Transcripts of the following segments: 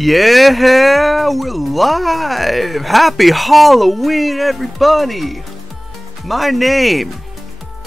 Yeah, we're live! Happy Halloween, everybody! My name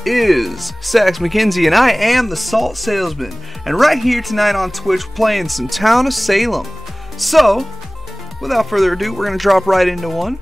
is Sax McKenzie, and I am the Salt Salesman. And right here tonight on Twitch, playing some Town of Salem. So, without further ado, we're going to drop right into one.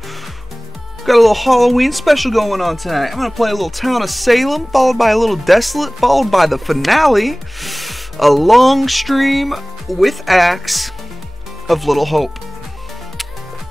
Got a little Halloween special going on tonight. I'm going to play a little Town of Salem, followed by a little Desolate, followed by the finale, a long stream with Axe of Little Hope.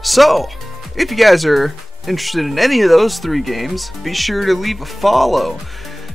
So, if you guys are interested in any of those three games, be sure to leave a follow.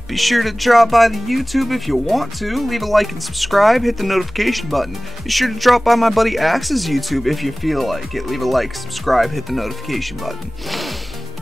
Be sure to drop by the YouTube if you want to. Leave a like and subscribe. Hit the notification button. Be sure to drop by my buddy Axe's YouTube if you feel like it. Leave a like, subscribe, hit the notification button.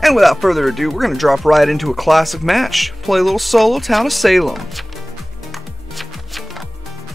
And without further ado, we're going to drop right into a classic match. Play a little solo Town of Salem.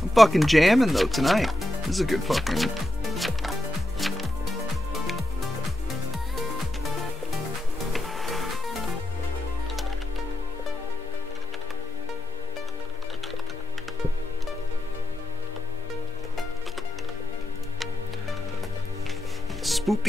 I'm fucking jamming though tonight. This is a good fucking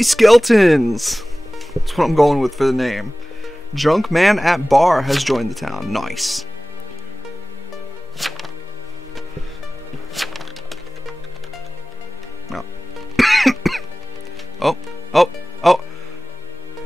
Skeletons. That's what I'm going with for the name. Drunk Man at Bar has joined the town. Nice. Oh. oh, oh, oh.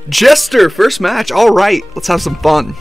Jester, first match. All right, let's have some fun.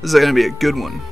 This is going to be a good one.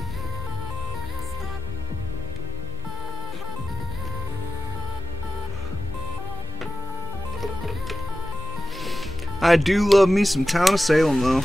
I do love me some Town of Salem, though.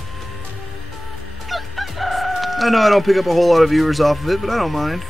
I know I don't pick up a whole lot of viewers off of it, but I don't mind.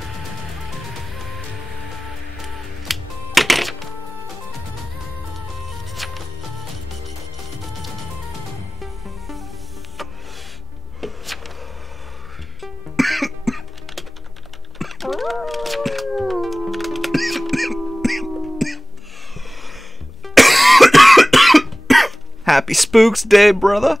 Spooks Day, brother.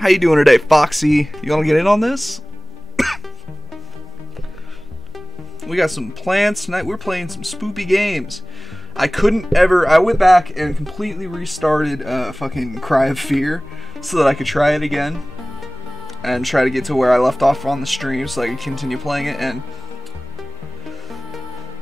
How you doing today, Foxy? You want to get in on this? we got some plans tonight. We're playing some spoopy games. I couldn't ever. I went back and completely restarted uh, fucking Cry of Fear so that I could try it again and try to get to where I left off on the stream so I could continue playing it and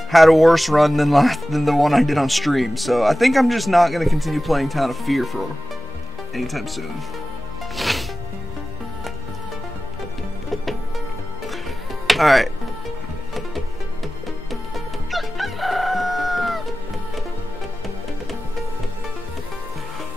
had a worse run than last than the one I did on stream. So I think I'm just not gonna continue playing Town of Fear for anytime soon. Alright.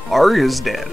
Arya's dead.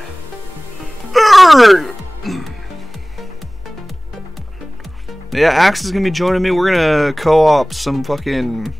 Yeah, Axe is gonna be joining me. We're gonna co-op some fucking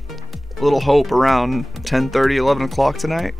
Little Hope around 10 30, 11 o'clock tonight.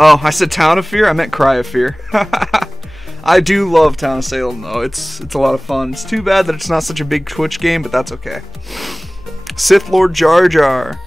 Oh, I said Town of Fear? I meant Cry of Fear. I do love Town of Salem though. It's it's a lot of fun. It's too bad that it's not such a big Twitch game, but that's okay. Sith Lord Jar Jar.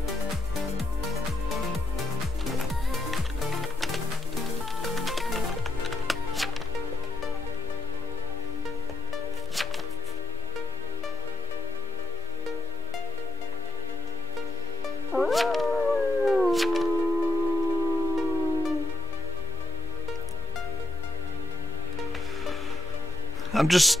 I'm just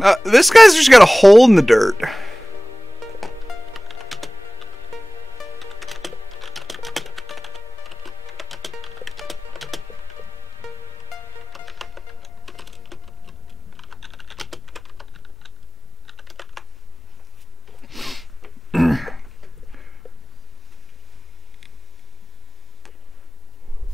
Uh, this guy's just got a hole in the dirt.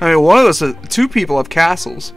I mean, one of us, uh, two people have castles.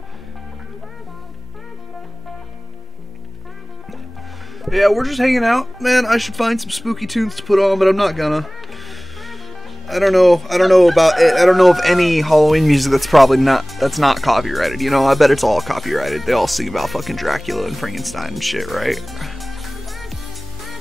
Yeah, we're just hanging out. Man, I should find some spooky tunes to put on, but I'm not gonna. I don't know. I don't know about it. I don't know of any Halloween music that's probably not that's not copyrighted. You know, I bet it's all copyrighted. They all sing about fucking Dracula and Frankenstein and shit, right?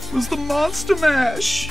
It was the Monster Mash.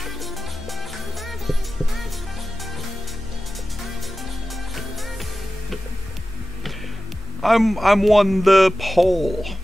I'm I'm one the pole.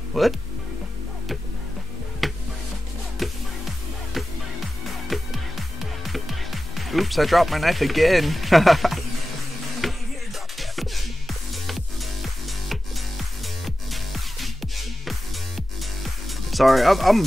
Oops, I dropped my knife again. Sorry, I'm, I'm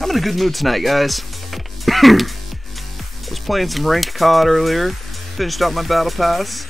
I'm in a good mood tonight, guys. Was playing some ranked COD earlier. Finished up my battle pass.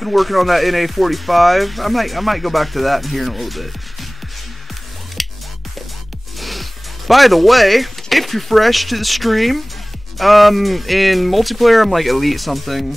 Been working on that NA45. I might I might go back to that here in a little bit. By the way, if you're fresh to the stream, um, in multiplayer I'm like elite something.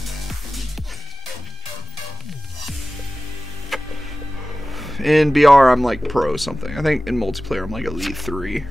In BR I'm like pro something. I think in multiplayer I'm like elite 3.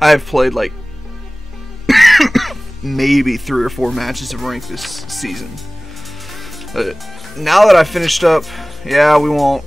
I've played like maybe three or four matches of rank this season. Uh, now that I finished up, yeah, we won't.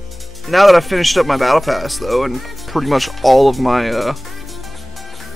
Now that I finished up my battle pass though, and pretty much all of my uh,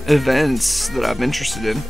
events that I'm interested in.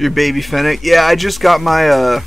Your baby Fennec. Yeah, I just got my uh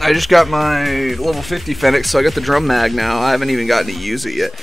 I just got my level 50 Fennec, so I got the drum mag now. I haven't even gotten to use it yet.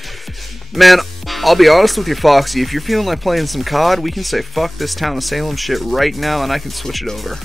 Man, I'll be honest with you, Foxy. If you're feeling like playing some COD, we can say fuck this town of Salem shit right now, and I can switch it over.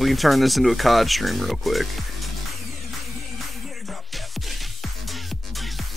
We can turn this into a COD stream real quick.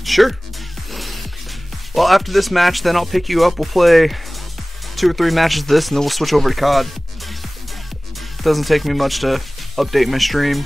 Sure. Well, after this match, then I'll pick you up. We'll play two or three matches this, and then we'll switch over to COD. Doesn't take me much to update my stream.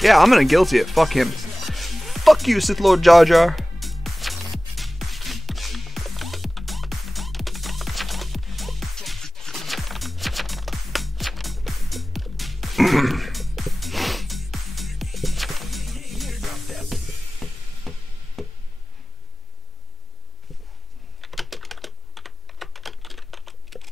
Yeah, I'm gonna guilty it. Fuck him. Fuck you, Sith Lord Jar Jar.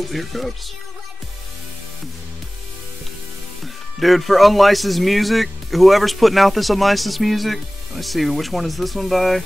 Oh, here comes. Dude, for unlicensed music, whoever's putting out this unlicensed music, let's see, which one is this one by?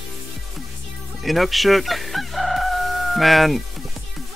Inukshuk. Man,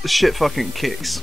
the shit fucking kicks.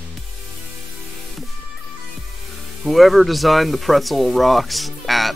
Whoever designed the pretzel rocks app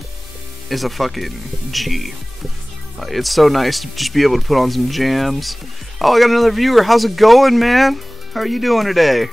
is a fucking G. Uh, it's so nice to just be able to put on some jams. Oh, I got another viewer. How's it going, man? How are you doing today?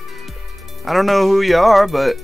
I don't know who you are, but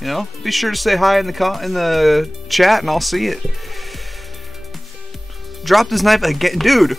you know, be sure to say hi in the in the chat, and I'll see it. Drop this knife again, dude.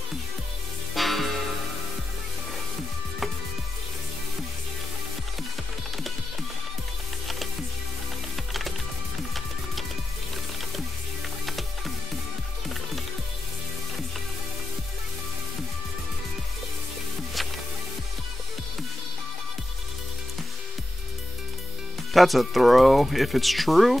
That's a throw. If it's true,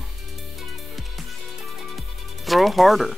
throw harder.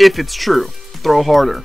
If it's true, throw harder.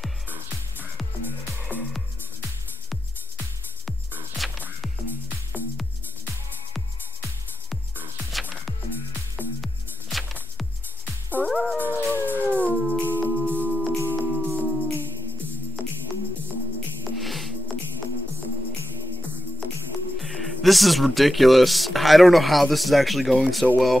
This is ridiculous. I don't know how this is actually going so well.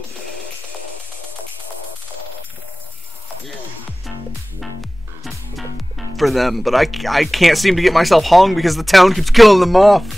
For them, but I, I can't seem to get myself hung because the town keeps killing them off.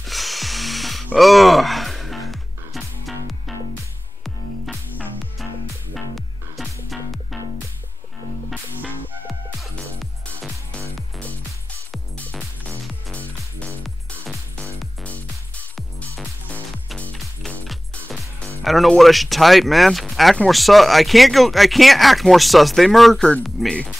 I should type, man. Act more sus. I can't go. I can't act more sus. They murdered me.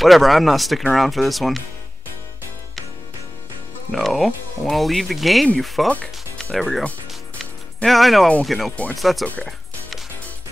Whatever. I'm not sticking around for this one. No. I want to leave the game, you fuck. There we go. Yeah, I know I won't get no points. That's okay.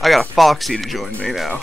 I got a Foxy to join me now.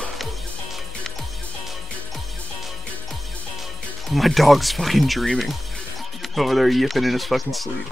My dog's fucking dreaming. Over there yipping in his fucking sleep.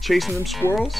Chasing them squirrels?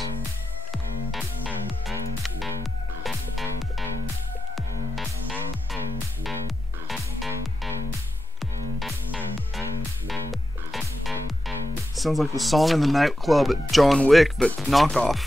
Sounds like the song in the nightclub at John Wick, but knockoff.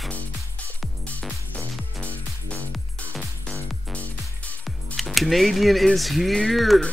Canadian is here.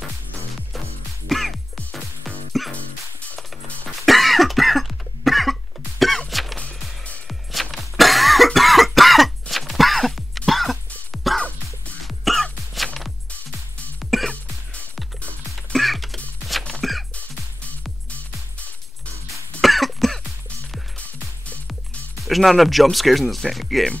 There's not enough jump scares in this game.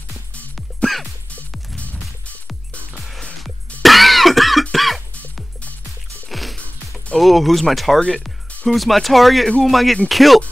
oh, who's my target? Who's my target? Who am I getting killed?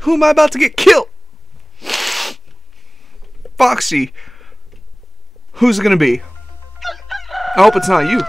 Who am I about to get killed? Foxy. Who's it gonna be? I hope it's not you.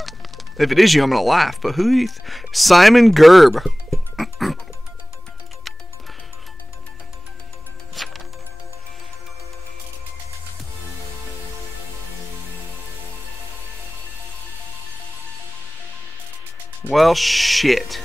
If it is you, I'm gonna laugh. But who? Simon Gerb. Well, shit.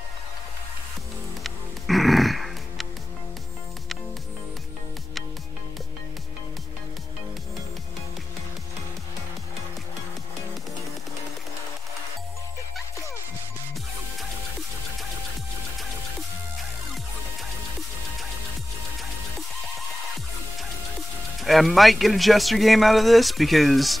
Might get a Jester game out of this because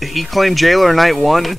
he claimed Jailer Night 1.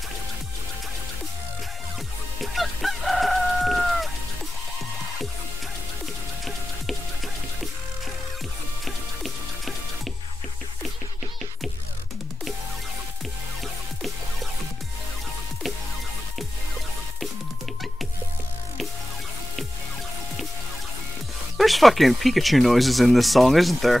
Fucking Pikachu noises in this song, isn't there?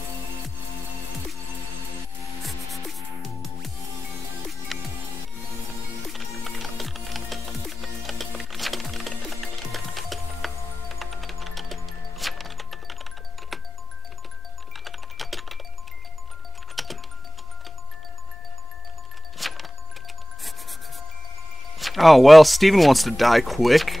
Oh, well, Steven wants to die quick.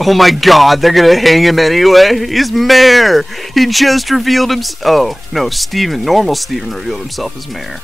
Oh my god, they're gonna hang him anyway? He's mayor! He just revealed himself. Oh, no, Steven, normal Steven revealed himself as mayor.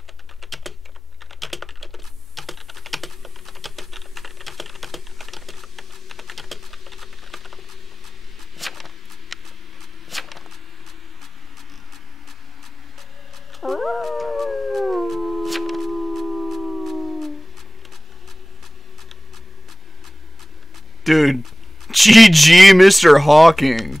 GG, Mr. Hawking.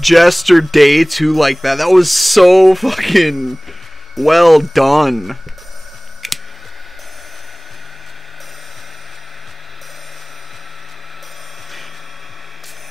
Jester Day 2 like that. That was so fucking well done.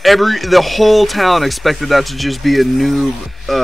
Every the whole town expected that to just be a noob uh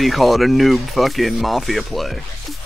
what do you call it, a noob fucking mafia play.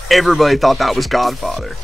Everybody thought that was Godfather.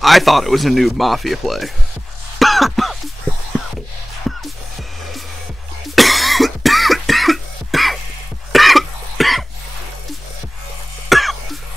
I thought it was a noob mafia play.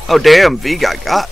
oh damn, V got got.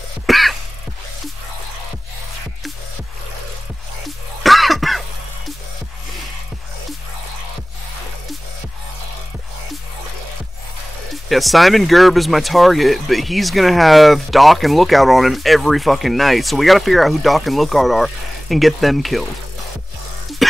Yeah, Simon Gerb is my target, but he's gonna have Doc and Lookout on him every fucking night. So we gotta figure out who Doc and Lookout are and get them killed.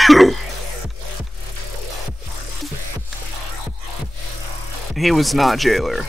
he was not Jailer.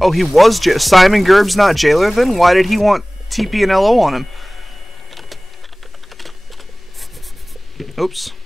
Oh, he was Simon Gerb's not Jailer then? Why did he want TP and LO on him? Oops.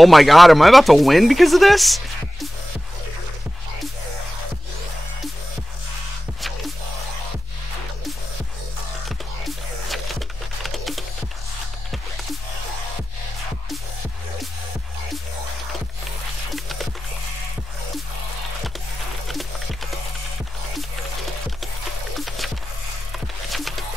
Oh my god, am I about to win because of this?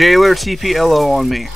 Jailer TPLO on me.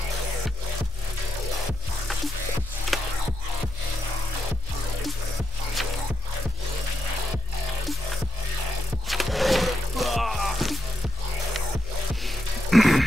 Ah.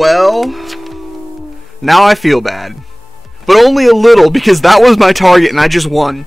Well, now I feel bad. But only a little because that was my target and I just won.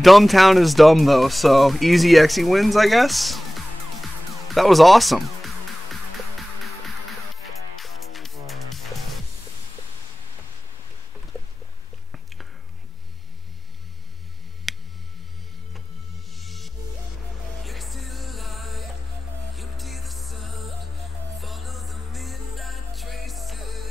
Dumbtown is dumb though, so easy Exy wins, I guess. That was awesome.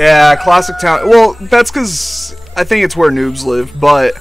Yeah, Classic Town. Well, that's because I think it's where noobs live, but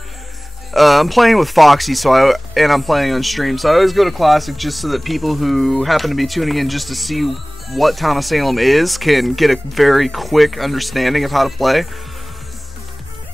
uh, I'm playing with Foxy, so I and I'm playing on stream, so I always go to Classic just so that people who happen to be tuning in just to see what Town of Salem is can get a very quick understanding of how to play.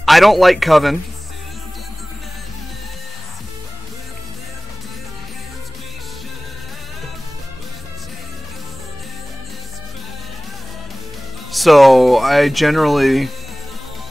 I don't like Coven. So I generally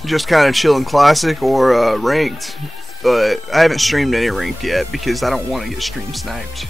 just kind of chill in classic or uh, ranked, but I haven't streamed any ranked yet because I don't want to get stream sniped.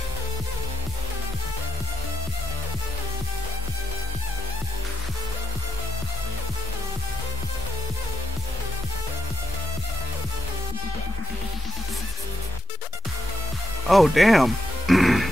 Oh, damn.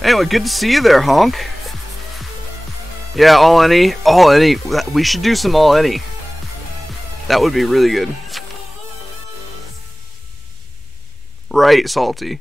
anyway, good to see you there, Honk. Yeah, all any, all any. We should do some all any. That would be really good. Right, salty.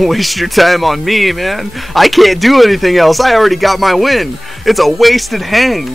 Don't waste your time on me, man. I can't do anything else. I already got my win. It's a wasted hang.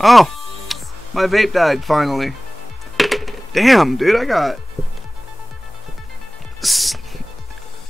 Oh, my vape died finally. Damn, dude, I got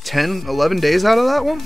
10, 11 days out of that one.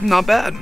Not bad.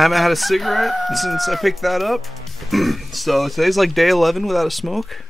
I haven't had a cigarette since I picked that up. so today's like day 11 without a smoke.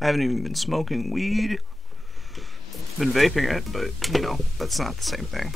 I haven't even been smoking weed. Been vaping it, but you know, that's not the same thing.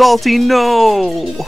Salty, no!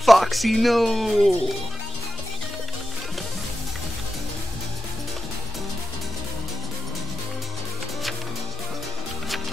Foxy, no!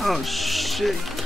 Oh, shit.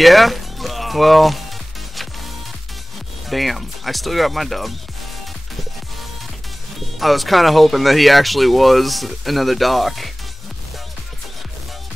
Yeah? Well, damn. I still got my dub. I was kind of hoping that he actually was another Doc.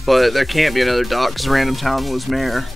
But there can't be another Doc because Random Town was mayor.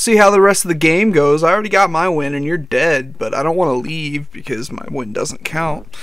See how the rest of the game goes. I already got my win and you're dead, but I don't want to leave because my win doesn't count.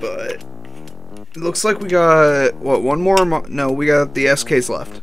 But it looks like we got, what, one more? No, we got the SKs left.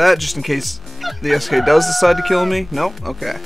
That just in case the SK does decide to kill me. No? Okay.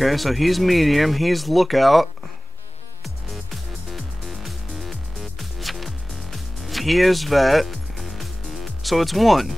Okay, so he's medium, he's lookout. He is vet. So it's one.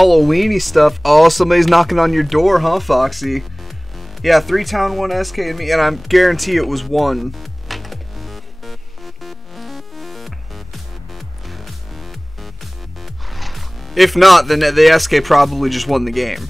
Halloweeny stuff. Oh, somebody's knocking on your door, huh, Foxy? Yeah, three town, one SK, and me, and I guarantee it was one. If not, then the SK probably just won the game.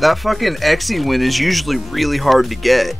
That fucking Exy win is usually really hard to get.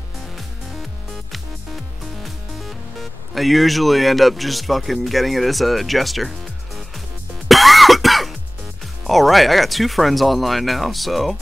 I usually end up just fucking getting it as a jester. Alright, I got two friends online now, so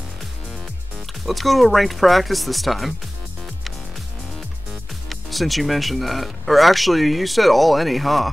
let's go to a ranked practice this time since you mentioned that. Or actually, you said all any, huh?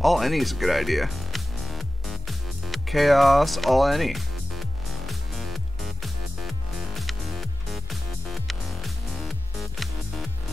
All any is a good idea. Chaos, all any.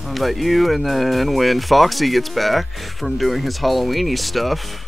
I'll invite you, and then when Foxy gets back from doing his Halloweeny stuff,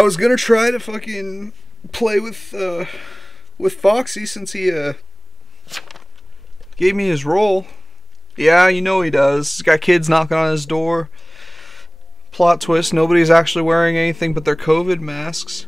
I was gonna try to fucking play with uh, with Foxy since he uh, gave me his role. Yeah, you know he does. He's got kids knocking on his door. Plot twist: nobody's actually wearing anything but their COVID masks.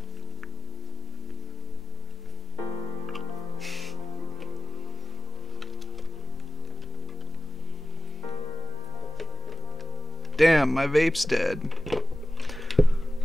Damn, my vape's dead.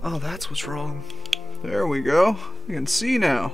Oh, that's what's wrong. There we go. You can see now.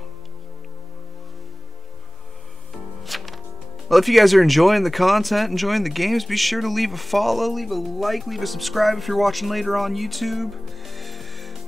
Well, if you guys are enjoying the content, enjoying the games, be sure to leave a follow, leave a like, leave a subscribe if you're watching later on YouTube.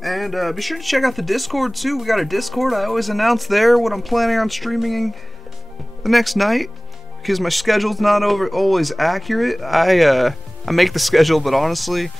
And uh, be sure to check out the Discord too. We got a Discord. I always announce there what I'm planning on streaming the next night because my schedule's not over always accurate. I uh, I make the schedule, but honestly,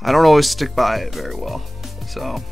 I don't always stick by it very well. So.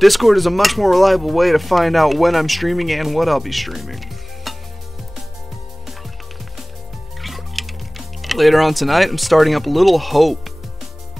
Discord is a much more reliable way to find out when I'm streaming and what I'll be streaming. Later on tonight, I'm starting up Little Hope.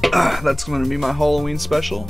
that's going to be my Halloween special.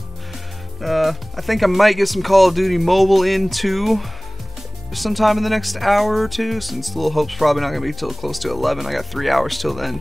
Uh, I think I might get some Call of Duty Mobile in too sometime in the next hour or two, since Little Hope's probably not going to be till close to 11. I got three hours till then.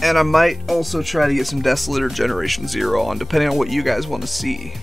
And I might also try to get some Desolate or Generation Zero on, depending on what you guys want to see.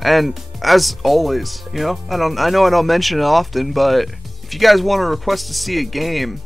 And as always, you know, I don't I know I don't mention it often, but if you guys want to request to see a game,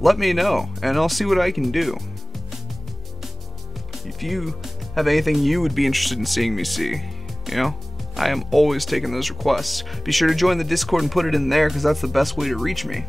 let me know and I'll see what I can do. If you have anything you would be interested in seeing me see, you know? I am always taking those requests. Be sure to join the Discord and put it in there because that's the best way to reach me.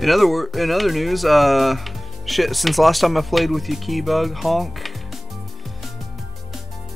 In other wor- in other news, uh, shit. Since last time I played with you, Keybug Honk.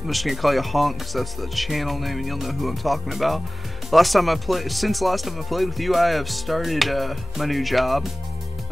I'm just gonna call you Honk because that's the channel name, and you'll know who I'm talking about. Last time I played, since last time I played with you, I have started uh, my new job.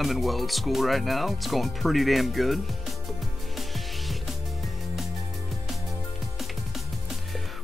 I'm in weld school right now. It's going pretty damn good.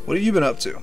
What have you been up to?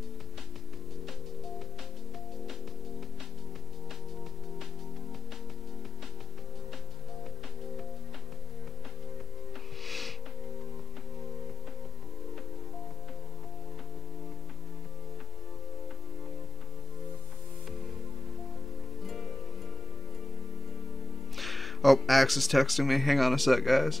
Oh, Axe is texting me. Hang on a sec, guys.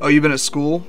Oh, you've been at school?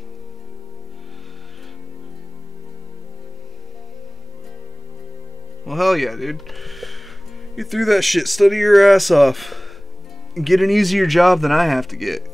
Well, hell yeah, dude. You threw that shit. Study your ass off. Get an easier job than I have to get.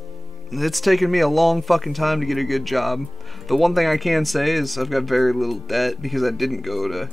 It's taken me a long fucking time to get a good job. The one thing I can say is I've got very little debt because I didn't go to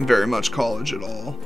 very much college at all.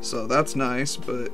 So that's nice, but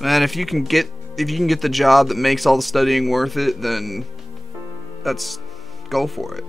man, if you can get if you can get the job that makes all the studying worth it, then that's go for it.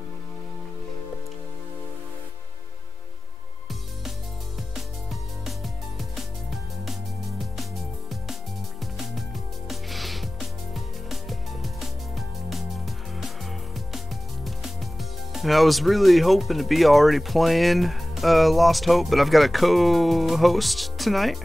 And I was really hoping to be already playing uh, Lost Hope, but I've got a co-host tonight.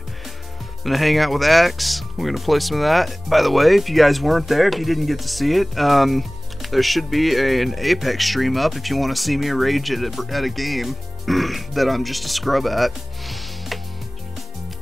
Gonna hang out with Axe. We're gonna play some of that. By the way, if you guys weren't there, if you didn't get to see it, um, there should be a, an Apex stream up if you want to see me rage at a, at a game that I'm just a scrub at.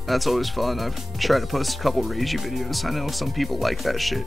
That's always fun. I've tried to post a couple ragey videos. I know some people like that shit.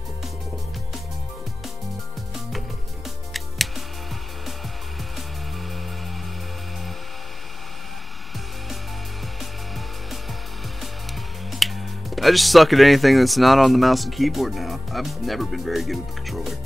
I just suck at anything that's not on the mouse and keyboard now. I've never been very good with the controller.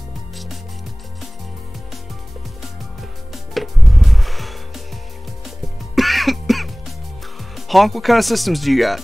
Honk, what kind of systems do you got?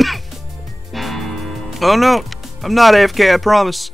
oh no, I'm not AFK, I promise.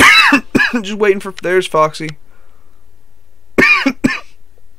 just waiting for. There's Foxy.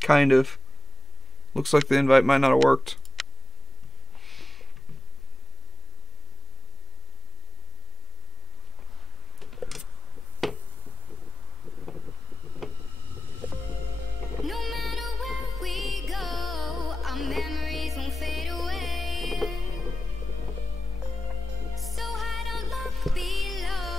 kind of. Looks like the invite might not have worked.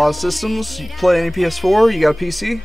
Lot of systems. You play any PS4? You got a PC?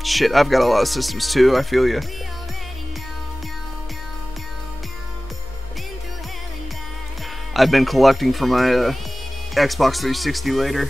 Shit, I've got a lot of systems too. I feel you. I've been collecting for my uh, Xbox 360 later.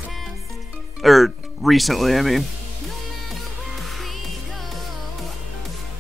Or recently, I mean.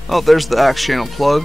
Oh, there's the Axe channel plug.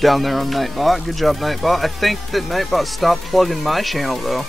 Down there on Nightbot. Good job, Nightbot. I think that Nightbot stopped plugging my channel, though.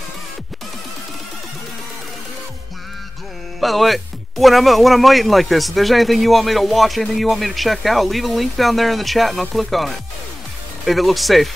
By the way, when I'm when I'm waiting like this, if there's anything you want me to watch, anything you want me to check out, leave a link down there in the chat and I'll click on it. If it looks safe,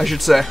I should say.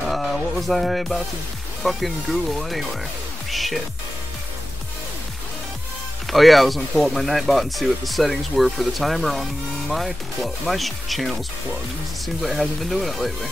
uh, what was I about to fucking Google anyway? Shit. Oh yeah, I was gonna pull up my Nightbot and see what the settings were for the timer on my my channel's plug. It seems like it hasn't been doing it lately.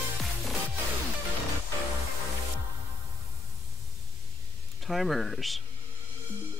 Timers.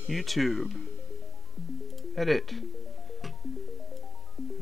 YouTube. Edit.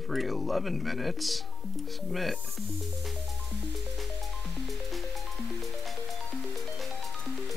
Every 11 minutes. Submit.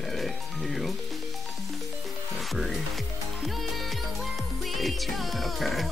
Edit. You. Every 18. Okay.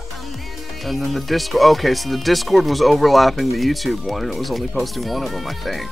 And then the Discord. Okay, so the Discord was overlapping the YouTube one, and it was only posting one of them, I think.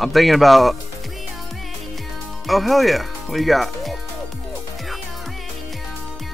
I'm thinking about Oh, hell yeah. What you got?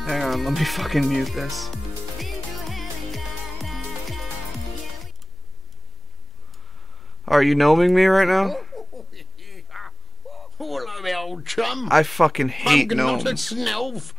Hang on, let me fucking mute this. Are you gnoming me right now? Hello, old chum. I fucking hate I'm gnomes. snelf.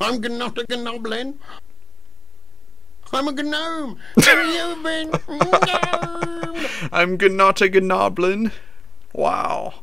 I'm not a gnoblin. I'm a gnome. Where you been? Gnome. I'm not a gnoblin. Wow.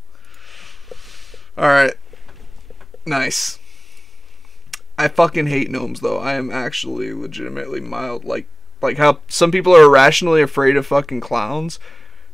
Alright. Nice. I fucking hate gnomes though. I am actually legitimately mild. Like like how some people are irrationally afraid of fucking clowns.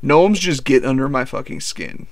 Gnomes just get under my fucking skin.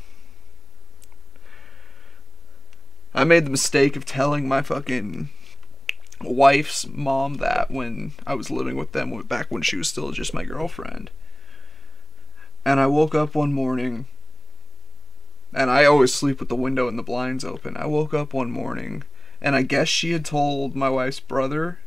I made the mistake of telling my fucking wife's mom that when I was living with them back when she was still just my girlfriend. And I woke up one morning and I always sleep with the window and the blinds open. I woke up one morning and I guess she had told my wife's brother.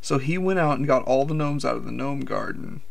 So he went out and got all the gnomes out of the gnome garden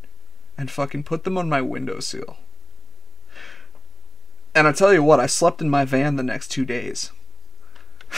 and fucking put them on my windowsill. And I tell you what, I slept in my van the next two days.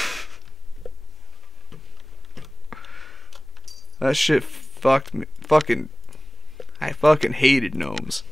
that shit fucked me. Fucking. I fucking hated gnomes.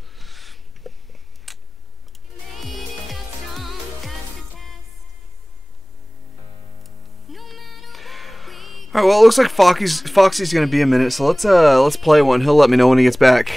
Alright, well it looks like Foxy's Foxy's gonna be a minute, so let's uh let's play one. He'll let me know when he gets back.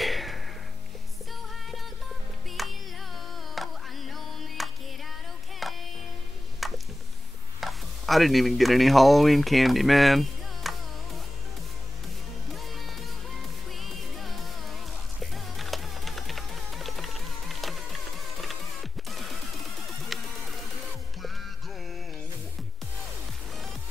I didn't even get any Halloween candy, man.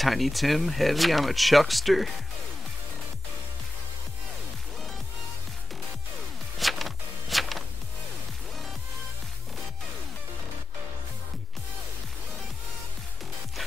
Tiny Tim, heavy, I'm a chuckster.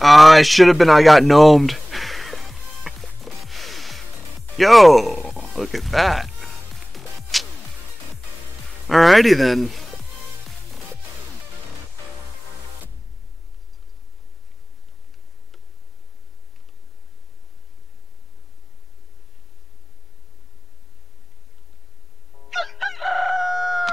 I should have been, I got gnomed. Yo, look at that. Alrighty then.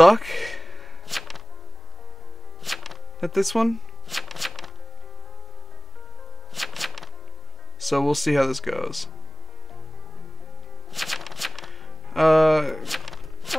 Suck at this one. So we'll see how this goes. Uh.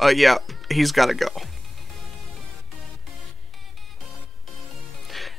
uh, yeah, he's gotta go.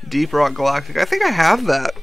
Deep Rock Galactic. I think I have that.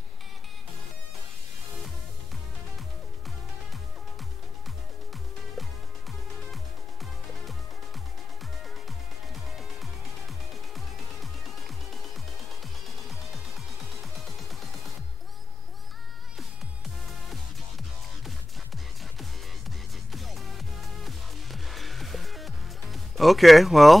Okay, well.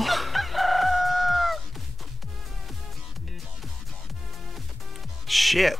Shit.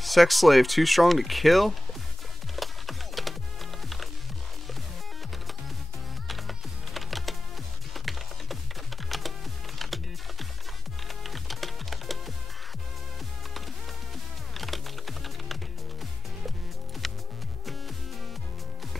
Sex slave, too strong to kill?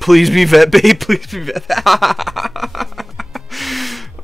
Please be vet bait. Please be vet.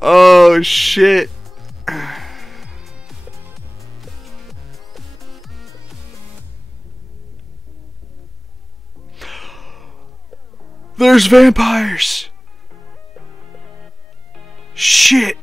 oh shit. There's vampires. Shit.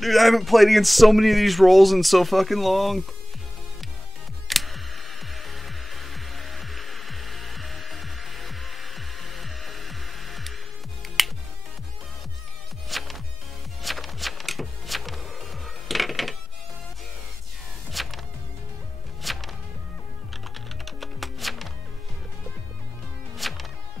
Dude, I haven't played against so many of these roles in so fucking long.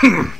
Hmm.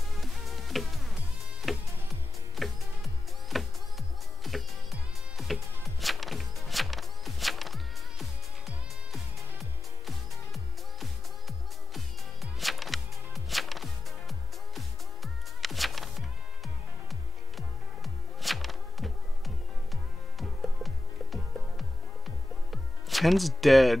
Ken's dead.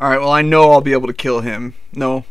Alright, well I know I'll be able to kill him. No,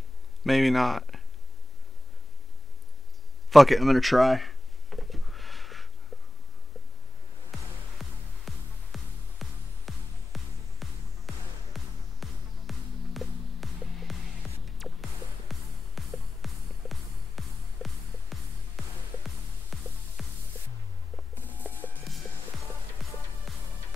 maybe not. Fuck it, I'm gonna try.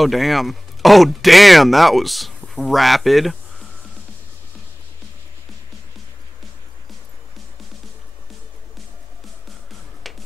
Oh damn. Oh damn, that was rapid.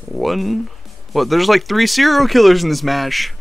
One. What? There's like three serial killers in this match.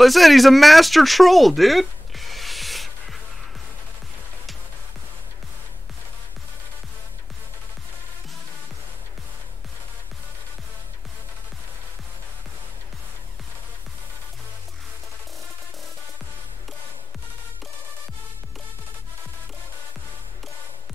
So I said he's a master troll, dude.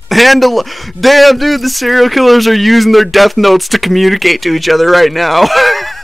And a lo- damn, dude, the serial killers are using their death notes to communicate to each other right now.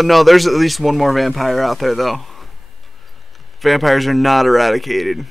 Oh no, there's at least one more vampire out there though. Vampires are not eradicated.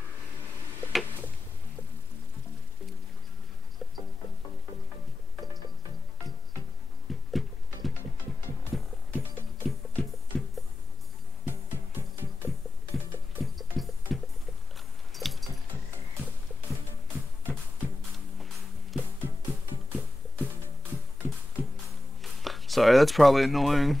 Sorry, that's probably annoying.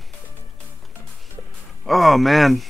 Oh man.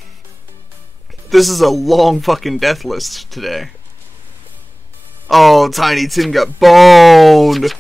This is a long fucking death list today. Oh, Tiny Tim got boned.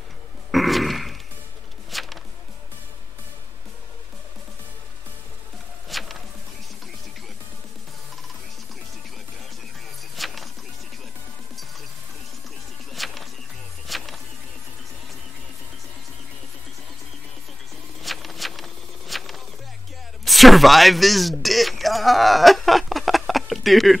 Survive this dick. Dude.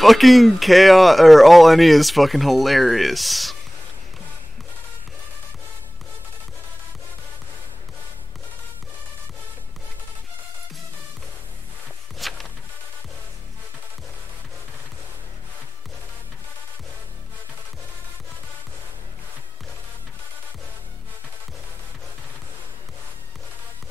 Fucking chaos or all any is fucking hilarious.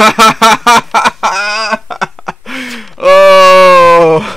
oh.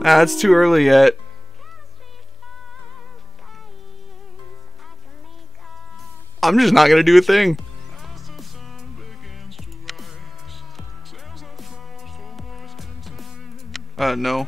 Nah, it's too early yet. I'm just not gonna do a thing. Uh, no.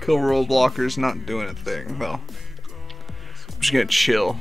Kill role blockers not doing a thing, though. I'm just gonna chill.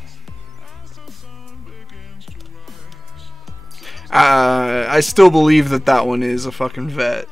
Uh, I still believe that that one is a fucking vet.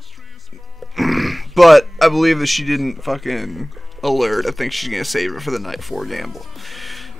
but I believe that she didn't fucking alert. I think she's gonna save it for the night four gamble.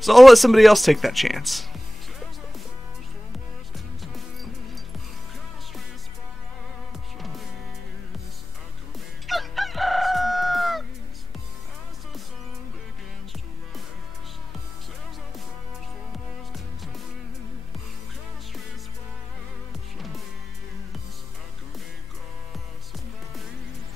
So I'll let somebody else take that chance.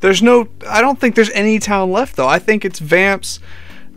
There's no. I don't think there's any town left though. I think it's vamps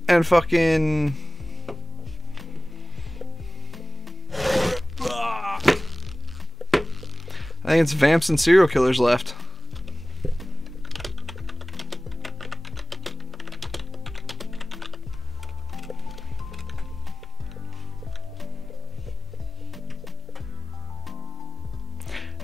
and fucking. I think it's vamps and serial killers left.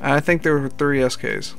I think there were three SKs.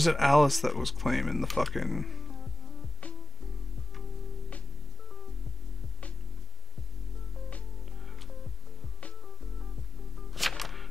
Is it Alice that was claiming the fucking.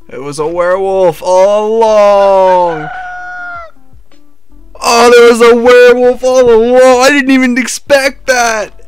It was a werewolf all along! Oh, there was a werewolf all along! I didn't even expect that!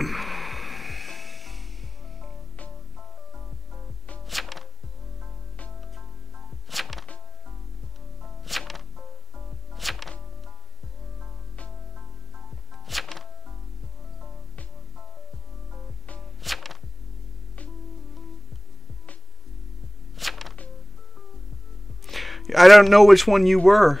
I don't know which one you were.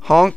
Honk.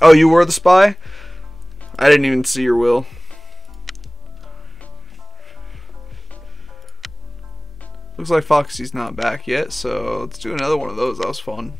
Oh, you were the spy? I didn't even see your will. Looks like Foxy's not back yet, so let's do another one of those. That was fun.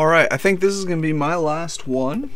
Alright, I think this is to be my last one.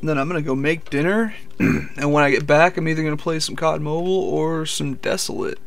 And then I'm to go make dinner. and when I get back, I'm either to play some COD Mobile or some Desolate.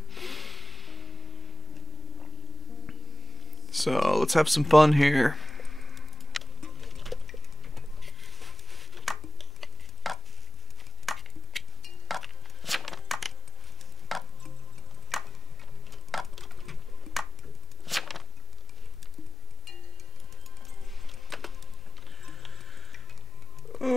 So let's have some fun here.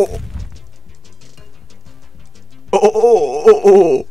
Oh. Oh. Oh. Oh. Oh.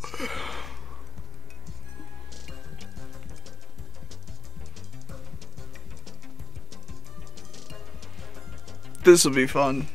This will be fun.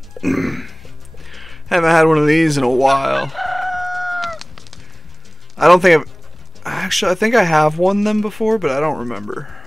Haven't had one of these in a while. I don't think I've. Actually, I think I have won them before, but I don't remember.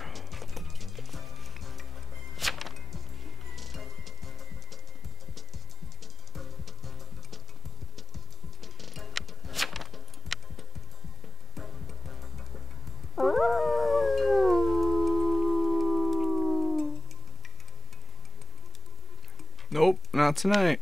Tonight.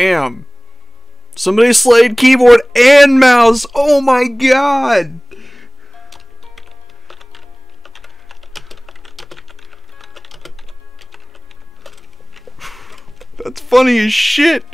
Damn. Somebody slayed keyboard and mouse. Oh my god. That's funny as shit.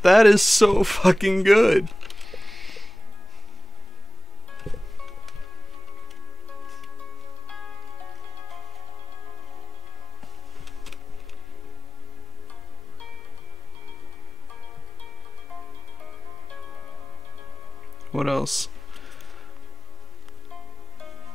That is so fucking good. What else?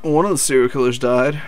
One of the serial killers died.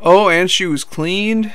Oh, and she was cleaned.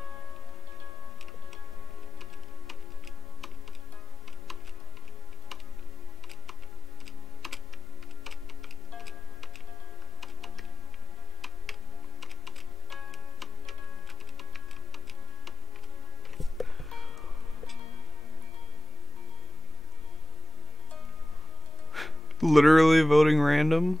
Random.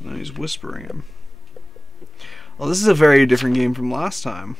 No, he's whispering him. Well, this is a very different game from last time.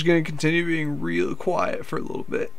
Just gonna continue being real quiet for a little bit.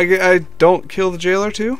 I, I don't kill the jailer too?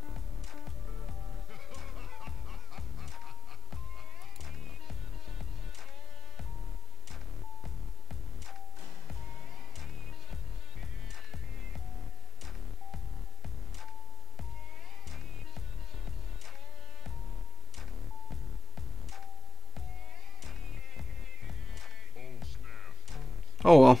Oh well.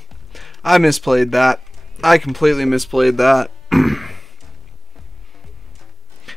I misplayed that. I completely misplayed that.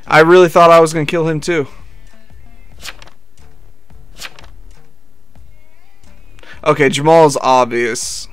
I really thought I was going to kill him too. Okay, Jamal is obvious.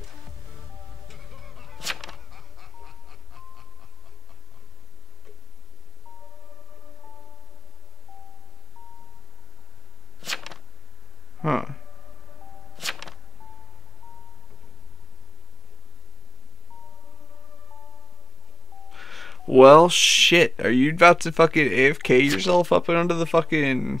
Well, shit. Are you about to fucking AFK yourself up and under the fucking.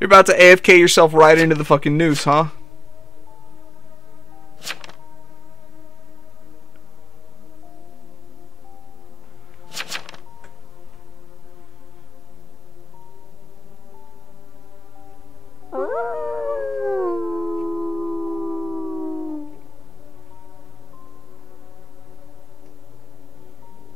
You're about to AFK yourself right into the fucking noose, huh?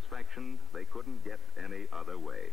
Protection they couldn't get any other way.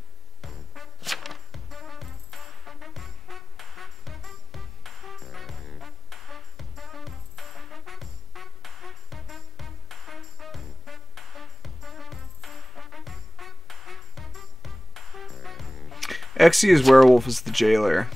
Exy's werewolf is the jailer.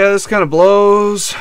Yeah, this kind of blows.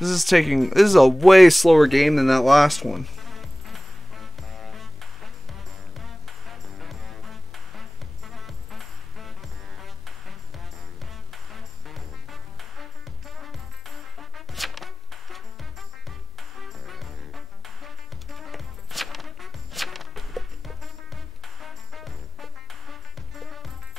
This is taking. This is a way slower game than that last one.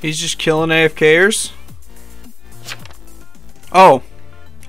He's just killing AFKers? Oh.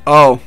Oh.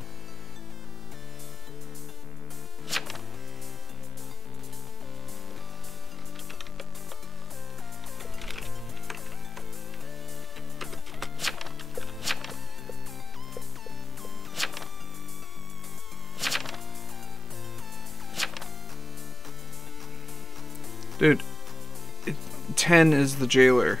10 is the jailer.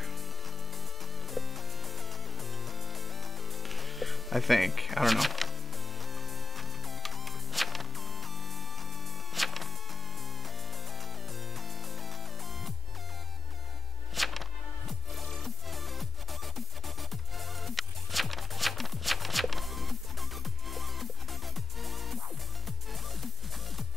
I think. I don't know.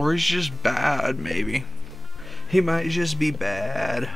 Or he's just bad, maybe. He might just be bad.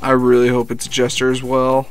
I really hope it's Jester as well.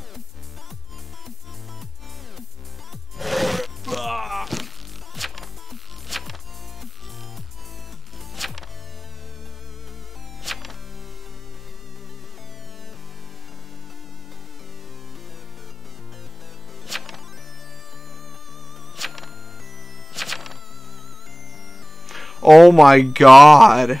My god.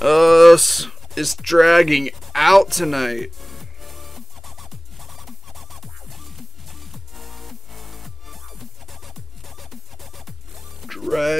Us is dragging out tonight.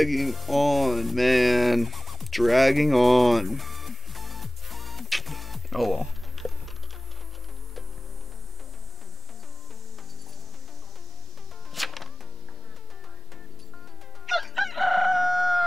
Dragging on, man. Dragging on. Oh well.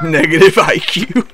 Negative IQ.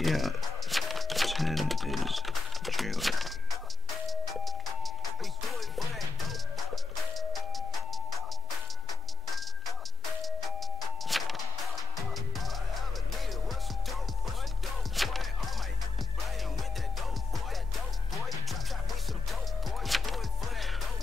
Yeah. 10 is jailer.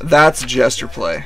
That's jester play.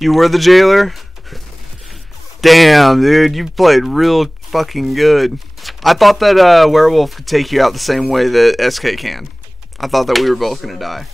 You were the jailer? Damn, dude, you played real fucking good. I thought that uh, Werewolf could take you out the same way that SK can. I thought that we were both gonna die.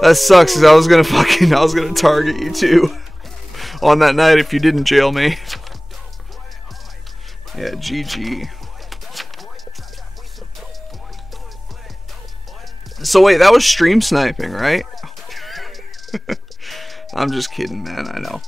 That sucks, cause I was gonna fucking, I was gonna target you too on that night if you didn't jail me. Yeah, GG. So wait, that was stream sniping, right? I'm just kidding, man. I know.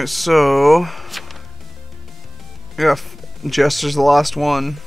Alright, so. Yeah, Jester's the last one.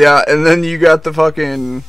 Yeah, and then you got the fucking.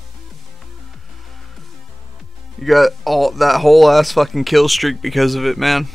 You got all that whole ass fucking kill streak because of it, man.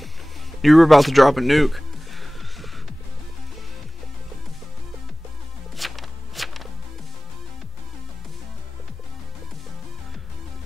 You were about to drop a nuke.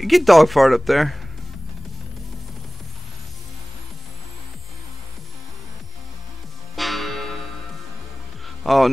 Get dog fart up there.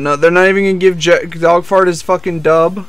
No, they're not even gonna give Je- dog fart his fucking dub.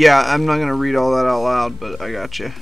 Yeah, I'm not gonna read all that out loud, but I got you.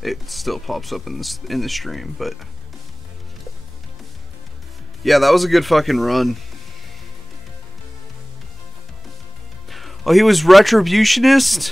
It still pops up in the in the stream, but yeah, that was a good fucking run. Oh, he was retributionist.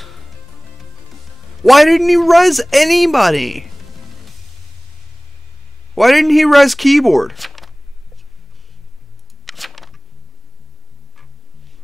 Why didn't he res anybody? Why didn't he res keyboard?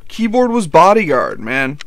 Keyboard was bodyguard, man.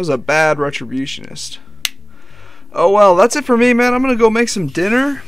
Was a bad retributionist. Oh well, that's it for me, man. I'm gonna go make some dinner.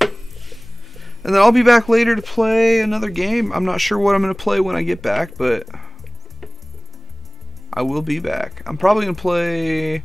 And then I'll be back later to play another game. I'm not sure what I'm gonna play when I get back, but I will be back. I'm probably gonna play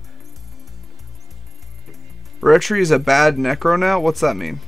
Retri is a bad necro now? What's that mean?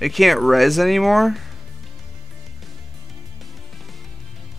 It can't res anymore?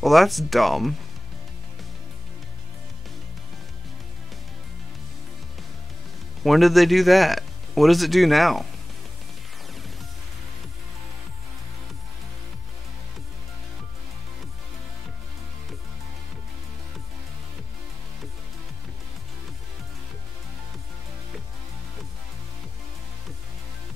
Well, that's dumb. When did they do that? What does it do now?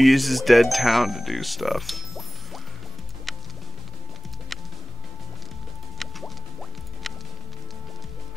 You use his dead town to do stuff.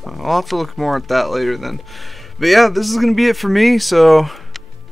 I'll have to look more at that later then. But yeah, this is going to be it for me. So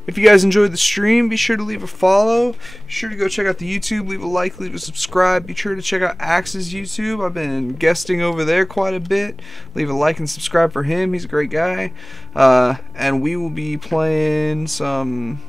if you guys enjoyed the stream, be sure to leave a follow. Be sure to go check out the YouTube, leave a like, leave a subscribe. Be sure to check out Axe's YouTube. I've been guesting over there quite a bit. Leave a like and subscribe for him. He's a great guy. Uh, and we will be playing some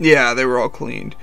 yeah, they were all cleaned.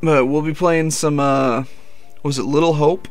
But we'll be playing some, uh, was it Little Hope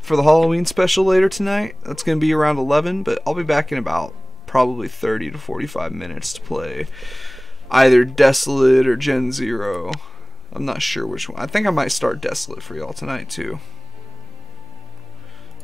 for the Halloween special later tonight? That's going to be around 11, but I'll be back in about probably 30 to 45 minutes to play either Desolate or Gen Zero. I'm not sure which one. I think I might start Desolate for y'all tonight, too.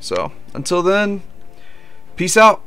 So, until then, peace out.